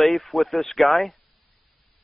safe with this guy?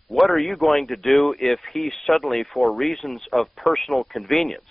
What are you going to do if he suddenly, for reasons of personal convenience,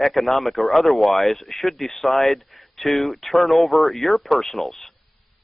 economic or otherwise, should decide to turn over your personals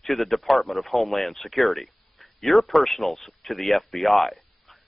to the Department of Homeland Security, your personals to the FBI,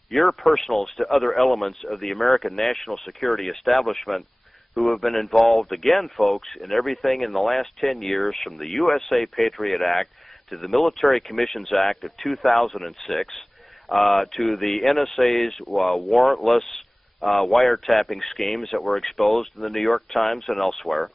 your personals to other elements of the American national security establishment who have been involved, again, folks, in everything in the last 10 years from the USA Patriot Act to the Military Commissions Act of 2006 uh, to the NSA's uh, warrantless uh, wiretapping schemes that were exposed in the New York Times and elsewhere.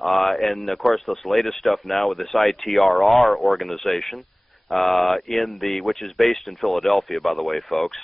Uh, and of course, this latest stuff now with this ITRR organization, uh, in the which is based in Philadelphia, by the way, folks.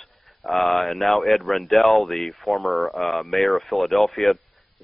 And now Ed Rendell, the former mayor of Philadelphia,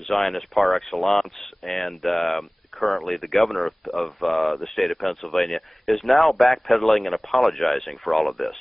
Zionist par excellence, and um, currently the governor of, of uh, the state of Pennsylvania, is now backpedaling and apologizing for all of this.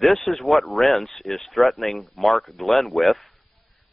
This is what Rense is threatening Mark Glenn with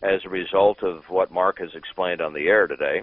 as a result of what Mark has explained on the air today.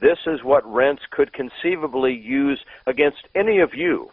This is what Rense could conceivably use against any of you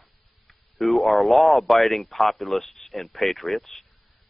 who are law abiding populists and patriots,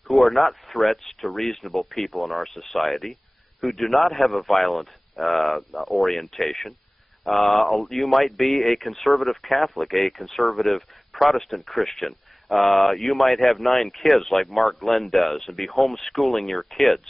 who are not threats to reasonable people in our society, who do not have a violent uh, orientation. Uh, you might be a conservative Catholic, a conservative Protestant Christian, uh, you might have nine kids like Mark Glenn does and be homeschooling your kids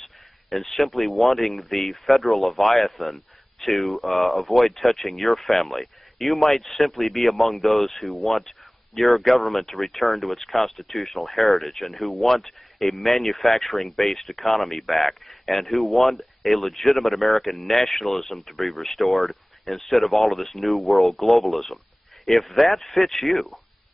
and simply wanting the federal Leviathan to uh, avoid touching your family. You might simply be among those who want your government to return to its constitutional heritage and who want a manufacturing based economy back and who want a legitimate American nationalism to be restored instead of all of this new world globalism. If that fits you,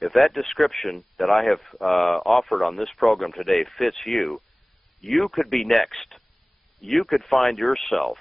if that description that I have uh, offered on this program today fits you, you could be next. You could find yourself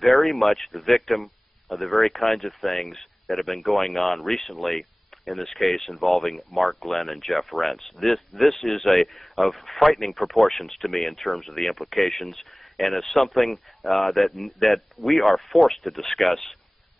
very much the victim of the very kinds of things that have been going on recently, in this case involving Mark Glenn and Jeff Rense. This, this is a, of frightening proportions to me in terms of the implications, and is something uh, that, that we are forced to discuss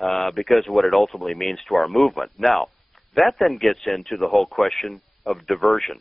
uh, because of what it ultimately means to our movement. Now, that then gets into the whole question of diversion,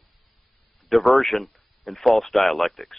diversion and false dialectics.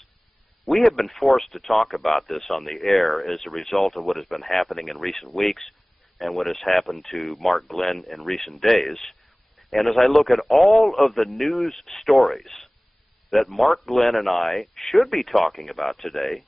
We have been forced to talk about this on the air as a result of what has been happening in recent weeks and what has happened to Mark Glenn in recent days. And as I look at all of the news stories that Mark Glenn and I should be talking about today,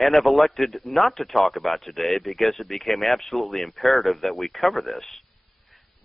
and have elected not to talk about today because it became absolutely imperative that we cover this,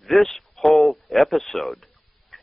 this whole episode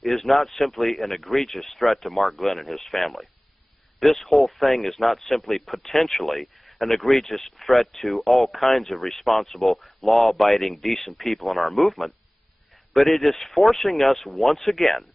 is not simply an egregious threat to Mark Glenn and his family. This whole thing is not simply potentially an egregious threat to all kinds of responsible, law abiding, decent people in our movement, but it is forcing us once again,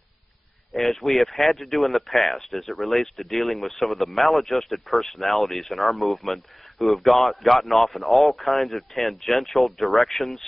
as we have had to do in the past, as it relates to dealing with some of the maladjusted personalities in our movement who have got, gotten off in all kinds of tangential directions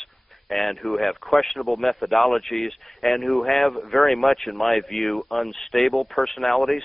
and who have questionable methodologies and who have very much, in my view, unstable personalities.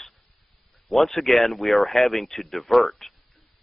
Once again, we are having to divert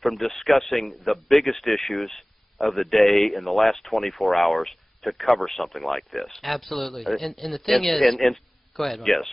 from discussing the biggest issues of the day in the last 24 hours to cover something like this. Absolutely. Uh, and, and the thing and, is, and, and, go ahead. Yes.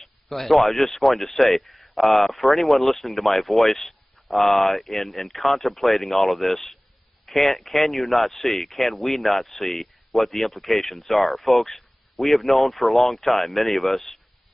So I was just going to say, uh, for anyone listening to my voice uh, in, in contemplating all of this, can can you not see? Can we not see what the implications are. Folks, we have known for a long time, many of us,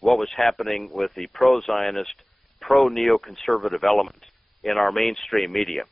what was happening with the pro Zionist, pro neoconservative element in our mainstream media.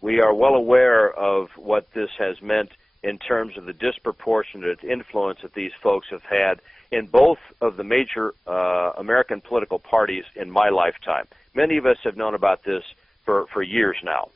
We are well aware of what this has meant in terms of the disproportionate influence that these folks have had in both of the major uh, American political parties in my lifetime. Many of us have known about this for, for years now.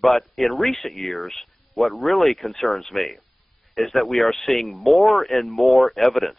But in recent years, what really concerns me is that we are seeing more and more evidence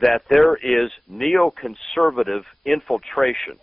that there is neoconservative infiltration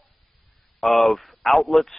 of outlets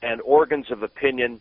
and organs of opinion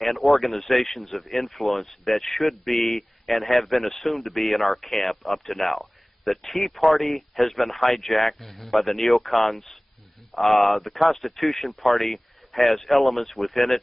and organizations of influence that should be and have been assumed to be in our camp up to now. The Tea Party has been hijacked mm-hmm. by the neocons. Mm-hmm. Uh, the Constitution Party has elements within it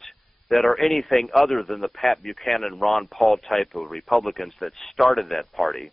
that are anything other than the Pat Buchanan, Ron Paul type of Republicans that started that party.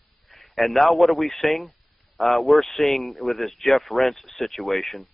And now what are we seeing? uh, we're seeing with this Jeff Rense situation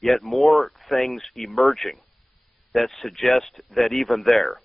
yet more things emerging that suggest that even there,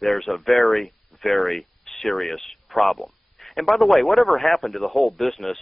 there's a very, very serious problem. And by the way, whatever happened to the whole business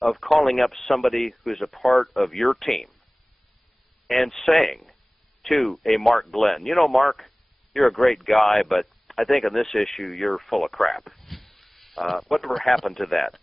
of calling up somebody who's a part of your team and saying to a Mark Glenn, you know, Mark, you're a great guy, but I think on this issue you're full of crap. Uh, whatever happened to that?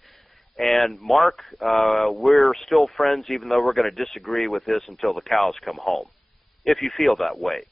And Mark, uh, we're still friends, even though we're going to disagree with this until the cows come home, if you feel that way.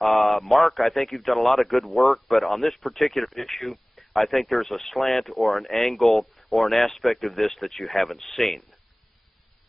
Uh, Mark, I think you've done a lot of good work, but on this particular issue, I think there's a slant or an angle or an aspect of this that you haven't seen.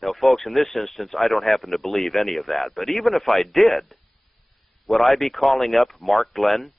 Now, folks, in this instance, I don't happen to believe any of that. But even if I did, would I be calling up Mark Glenn?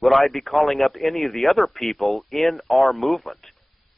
Would I be calling up any of the other people in our movement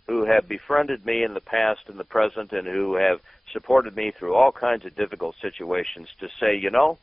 who have befriended me in the past and the present and who have supported me through all kinds of difficult situations to say, you know,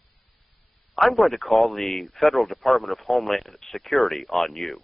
I'm going to call the Federal Department of Homeland Security on you.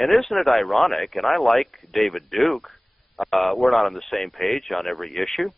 And isn't it ironic? And I like David Duke. Uh, we're not on the same page on every issue.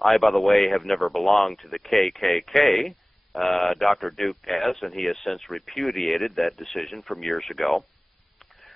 I, by the way, have never belonged to the KKK. Uh, Dr. Duke has, and he has since repudiated that decision from years ago.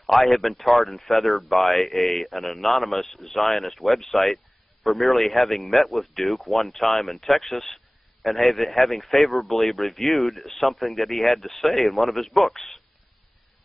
I have been tarred and feathered by a, an anonymous Zionist website for merely having met with Duke one time in Texas and have, having favorably reviewed something that he had to say in one of his books.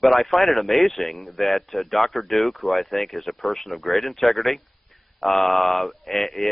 But I find it amazing that uh, Dr. Duke, who I think is a person of great integrity, uh,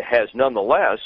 has nonetheless,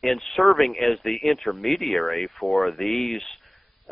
in serving as the intermediary for these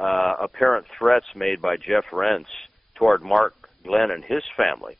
uh, apparent threats made by Jeff Rense toward Mark Glenn and his family.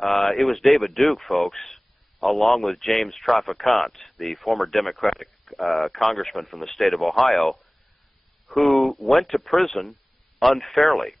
Uh, it was David Duke, folks, along with James Traficant, the former Democratic uh, congressman from the state of Ohio, who went to prison unfairly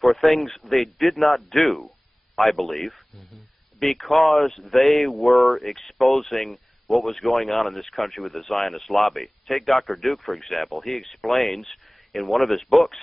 for things they did not do, I believe, mm-hmm. because they were exposing what was going on in this country with the Zionist lobby. Take Dr. Duke, for example. He explains in one of his books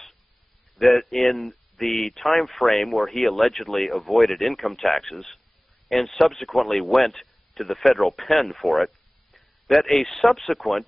that in the time frame where he allegedly avoided income taxes and subsequently went to the federal pen for it, that a subsequent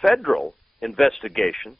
federal investigation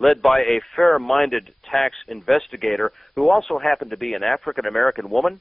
led by a fair-minded tax investigator who also happened to be an African American woman.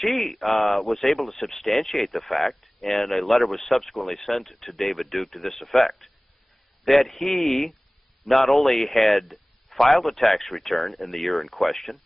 She uh, was able to substantiate the fact, and a letter was subsequently sent to David Duke to this effect, that he not only had filed a tax return in the year in question.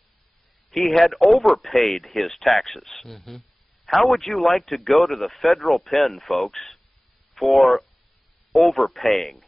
He had overpaid his taxes. Mm-hmm. How would you like to go to the federal pen, folks, for overpaying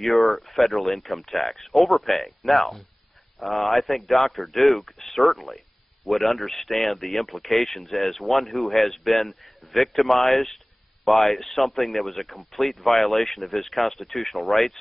your federal income tax? Overpaying. Now, mm-hmm. uh, I think Dr. Duke certainly would understand the implications as one who has been victimized by something that was a complete violation of his constitutional rights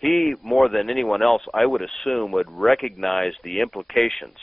he, more than anyone else, I would assume, would recognize the implications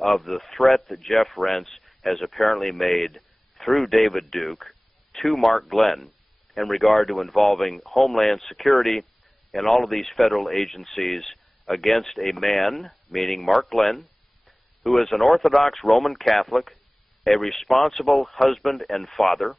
of the threat that Jeff Rense has apparently made through David Duke to Mark Glenn in regard to involving Homeland Security and all of these federal agencies against a man, meaning Mark Glenn, who is an Orthodox Roman Catholic, a responsible husband and father,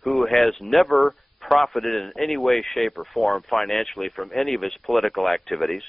who has never profited in any way, shape, or form financially from any of his political activities,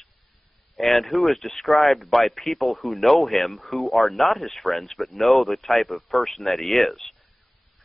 and who is described by people who know him, who are not his friends, but know the type of person that he is,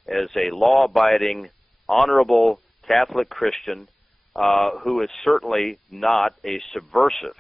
as a law abiding, honorable Catholic Christian uh, who is certainly not a subversive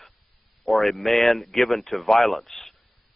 or a man given to violence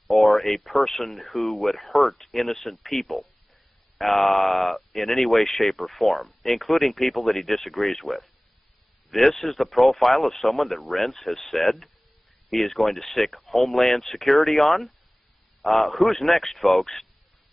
or a person who would hurt innocent people uh, in any way, shape, or form, including people that he disagrees with. This is the profile of someone that Rense has said he is going to sick Homeland Security on. Uh, who's next, folks?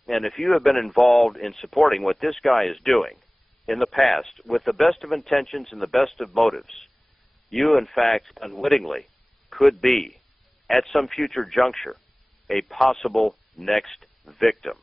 And if you have been involved in supporting what this guy is doing in the past with the best of intentions and the best of motives, you, in fact, unwittingly could be, at some future juncture, a possible next victim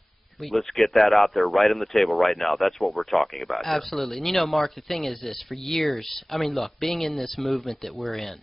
we, Let's get that out there right on the table right now. That's what we're talking about. Absolutely. Here. And you know, Mark, the thing is this for years, I mean, look, being in this movement that we're in,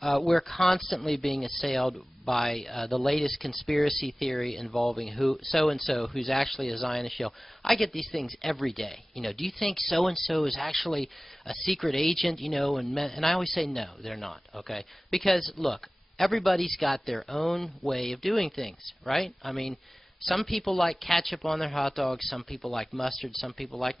uh, we're constantly being assailed by uh, the latest conspiracy theory involving who so and so who's actually a Zionist shill. I get these things every day. You know, do you think so and so is actually a secret agent? You know, and and I always say no, they're not. Okay, because look, everybody's got their own way of doing things, right? I mean, some people like ketchup on their hot dogs, some people like mustard, some people like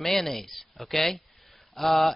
mayonnaise. Okay. Uh,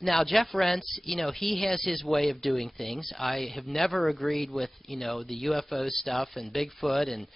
now Jeff Rense, you know, he has his way of doing things. I have never agreed with, you know, the UFO stuff and Bigfoot and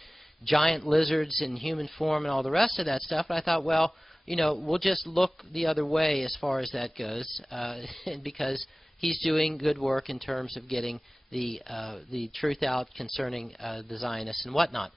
giant lizards in human form and all the rest of that stuff. But I thought, well, you know, we'll just look the other way as far as that goes, uh, because he's doing good work in terms of getting the uh, the truth out concerning uh, the Zionists and whatnot.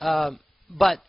Um, but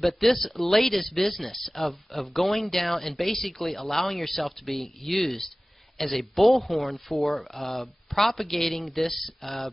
but this latest business of, of going down and basically allowing yourself to be used as a bullhorn for uh, propagating this uh,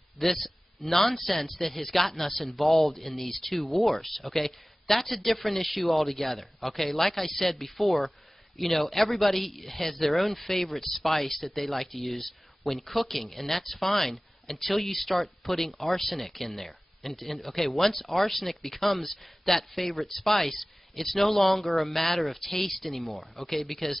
this nonsense that has gotten us involved in these two wars. Okay, that's a different issue altogether. Okay, like I said before, you know everybody has their own favorite spice that they like to use when cooking, and that's fine until you start putting arsenic in there. And, and, okay, once arsenic becomes that favorite spice, it's no longer a matter of taste anymore. Okay, because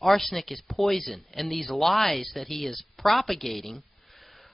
arsenic is poison, and these lies that he is propagating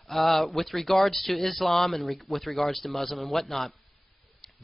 uh, with regards to Islam and re with regards to Muslim and whatnot,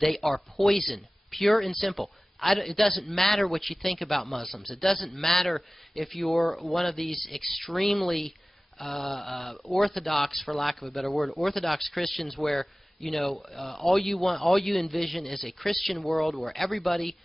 they are poison, pure and simple. it doesn't matter what you think about Muslims. It doesn't matter if you're one of these extremely uh, uh, orthodox, for lack of a better word, orthodox Christians where you know, uh, all you want, all you envision is a Christian world where everybody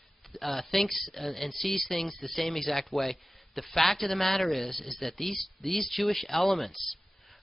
uh, thinks and sees things the same exact way. The fact of the matter is, is that these these Jewish elements,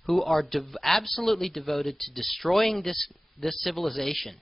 who are dev absolutely devoted to destroying this this civilization,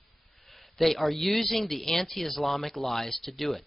they are using the anti-Islamic lies to do it.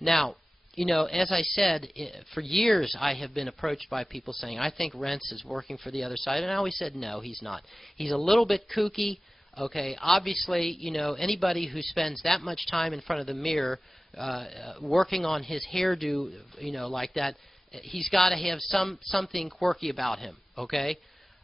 Now, you know, as I said, for years I have been approached by people saying, I think Rense is working for the other side. And I always said, no, he's not. He's a little bit kooky. Okay, obviously, you know, anybody who spends that much time in front of the mirror uh, uh, working on his hairdo, you know, like that, he's got to have some something quirky about him. Okay,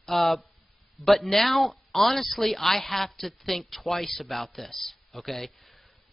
uh, but now, honestly, I have to think twice about this. Okay,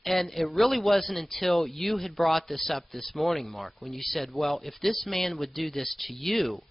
and it really wasn't until you had brought this up this morning, Mark, when you said, "Well, if this man would do this to you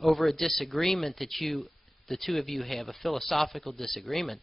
over a disagreement that you, the two of you, have a philosophical disagreement."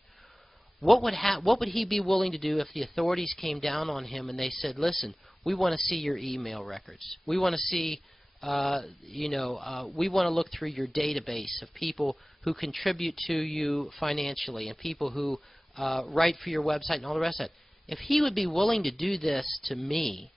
What would ha- what would he be willing to do if the authorities came down on him and they said, "Listen, we want to see your email records. We want to see, uh, you know, uh, we want to look through your database of people who contribute to you financially and people who uh, write for your website and all the rest of it." If he would be willing to do this to me,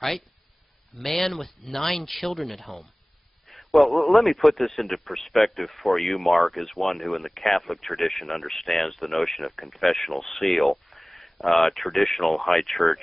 right? Man with nine children at home, well, let me put this into perspective for you, Mark, as one who in the Catholic tradition understands the notion of confessional seal. Uh, traditional high church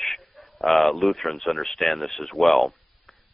uh, Lutherans understand this as well.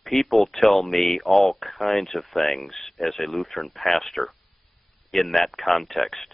People tell me all kinds of things as a Lutheran pastor in that context.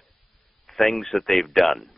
Things that they've done,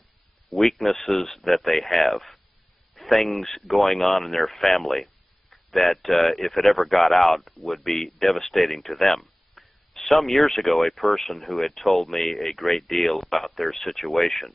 weaknesses that they have, things going on in their family that uh, if it ever got out would be devastating to them. Some years ago, a person who had told me a great deal about their situation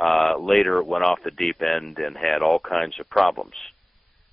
uh, later went off the deep end and had all kinds of problems.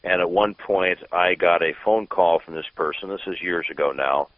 And at one point, I got a phone call from this person. This is years ago now,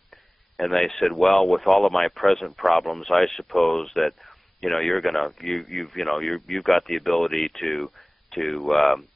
and they said, "Well, with all of my present problems, I suppose that you know you're gonna you you've you know you you've got the ability to to um,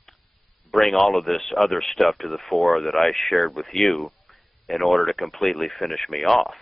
bring all of this other stuff to the fore that I shared with you in order to completely finish me off.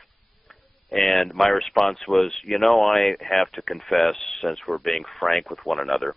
And my response was, you know, I have to confess, since we're being frank with one another,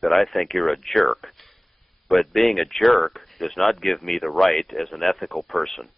that I think you're a jerk. But being a jerk does not give me the right as an ethical person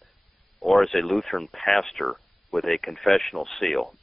or as a Lutheran pastor with a confessional seal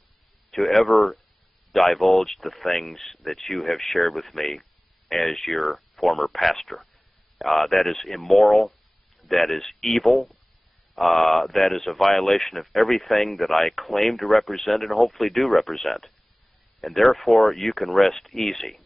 to ever divulge the things that you have shared with me as your former pastor. Uh, that is immoral, that is evil, uh, that is a violation of everything that I claim to represent and hopefully do represent. And therefore, you can rest easy.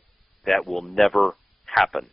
That will never happen.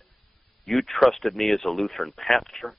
You trusted me as a Lutheran pastor.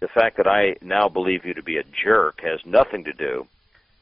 The fact that I now believe you to be a jerk has nothing to do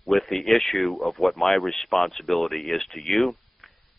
with the issue of what my responsibility is to you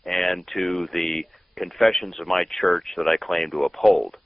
and to the confessions of my church that I claim to uphold.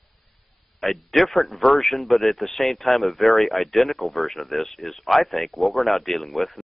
A different version, but at the same time a very identical version of this, is I think what we're now dealing with